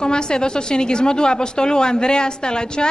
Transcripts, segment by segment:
βρισκόμαστε εδώ στο συνοικισμό του Αποστόλου Ανδρέα Σταλατσά.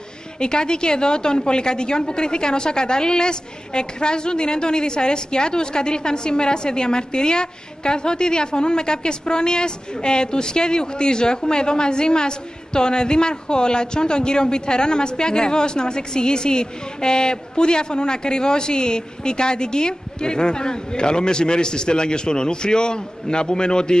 Οι κάτοικοι εδώ των πολυκατοικιών που κρίθηκαν ω ακατάλληλε εκφράζουν την έντονη δυσαρέσκειά τους. Κατήλθαν σήμερα σε διαμαρτυρία, καθότι διαφωνούν με κάποιες πρόνοιες ε, του σχέδιου χτίζου. Έχουμε εδώ μαζί μας τον Δήμαρχο Λατσών, τον κύριο Μπιτερά, να μας πει ναι. ακριβώς, να μας εξηγήσει ε, πού διαφωνούν ακριβώς οι, οι κάτοικοι. Κύριε mm Καλό μεσημέρι στη Στέλλα και στον Ονούφριο. Να πούμε ότι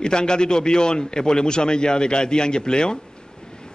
ήταν κάτι το οποίο επολεμούσαμε για δεκαετία και πλέον.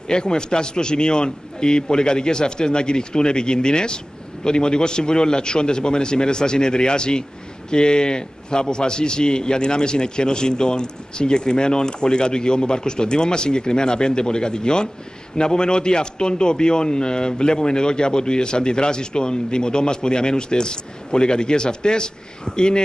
Έχουμε φτάσει στο σημείο οι πολυκατοικίες αυτές να κηρυχτούν επικίνδυνες. Το Δημοτικό Συμβούλιο Λατσών τις επόμενες ημέρες θα συνεδριάσει και θα αποφασίσει για την άμεση εκκένωση των συγκεκριμένων πολυκατοικιών που υπάρχουν στο Δήμο μας, συγκεκριμένα πέντε πολυκατοικιών. Να πούμε ότι αυτό το οποίο ε, βλέπουμε εδώ και από τις αντιδράσεις των δημοτών μας που διαμένουν στις πολυκατοικίες αυτές είναι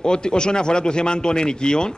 ότι όσον αφορά το θέμα των ενοικίων.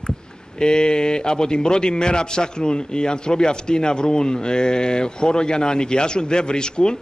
Ε, από την πρώτη μέρα ψάχνουν οι άνθρωποι αυτοί να βρουν ε, χώρο για να νοικιάσουν, δεν βρίσκουν.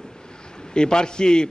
Υπάρχει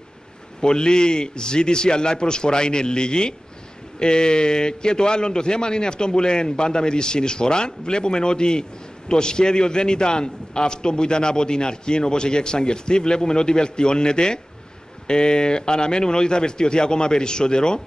πολλή ζήτηση, αλλά η προσφορά είναι λίγη. Ε, και το άλλο το θέμα είναι αυτό που λένε πάντα με τη συνεισφορά. Βλέπουμε ότι το σχέδιο δεν ήταν αυτό που ήταν από την αρχή, όπως έχει εξαγγελθεί. Βλέπουμε ότι βελτιώνεται. Ε, αναμένουμε ότι θα βελτιωθεί ακόμα περισσότερο.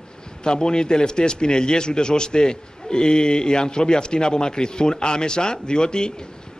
Θα μπουν οι τελευταίες πινελιές, ούτε ώστε οι, οι άνθρωποι αυτοί να απομακρυνθούν άμεσα, διότι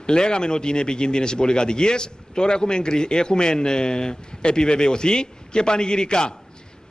λέγαμε ότι είναι επικίνδυνες οι πολυκατοικίες. Τώρα έχουμε, έχουμε ε, επιβεβαιωθεί και πανηγυρικά.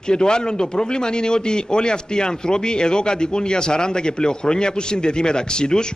Και το άλλο το πρόβλημα είναι ότι όλοι αυτοί οι άνθρωποι εδώ κατοικούν για 40 και πλέον χρόνια, έχουν συνδεθεί μεταξύ τους,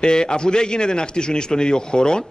ε, αφού δεν γίνεται να χτίσουν στον ίδιο χώρο,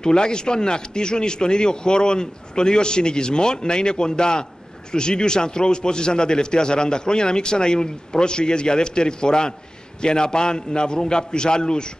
τουλάχιστον να χτίσουν στον ίδιο χώρο, στον ίδιο συνοικισμό, να είναι κοντά στους ίδιους ανθρώπους που ζήσαν τα τελευταία 40 χρόνια, να μην ξαναγίνουν πρόσφυγες για δεύτερη φορά και να πάνε να βρουν κάποιους άλλους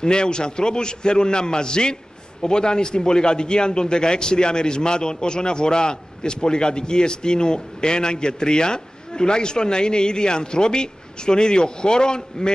νέους ανθρώπους. Θέλουν να μαζί. Οπότε στην πολυκατοικία των 16 διαμερισμάτων όσον αφορά τις πολυκατοικίες Τίνου 1 και 3 τουλάχιστον να είναι οι ίδιοι ανθρώποι στον ίδιο χώρο με,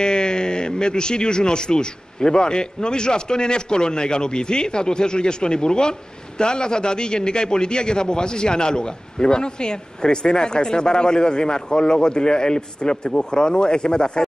με τους ίδιους γνωστούς. Λοιπόν. Ε, νομίζω αυτό είναι εύκολο να ικανοποιηθεί, θα το θέσω και στον Υπουργό. Τα άλλα θα τα δει γενικά η πολιτεία και θα αποφασίσει ανάλογα. Λοιπόν, Χριστίνα, ευχαριστούμε πάρα πολύ τον Δήμαρχο λόγω έλλειψης τηλεοπτικού χρόνου. Έχει μεταφέρει